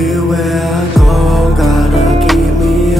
Everywhere I go, gotta keep me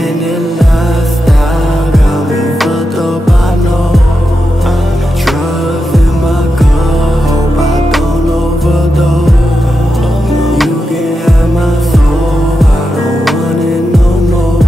And it fucked up, I know. In my car, hope I don't overdose. You my soul, I don't want it no more.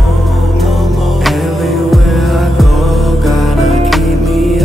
Everywhere I go, gotta keep me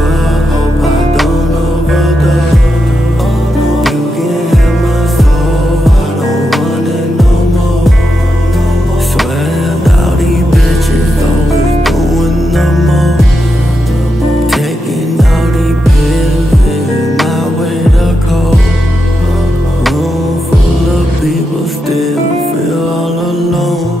still feel all alone.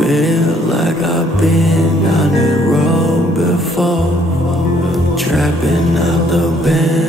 Feel like I've been on this road before. Trapping out the bend.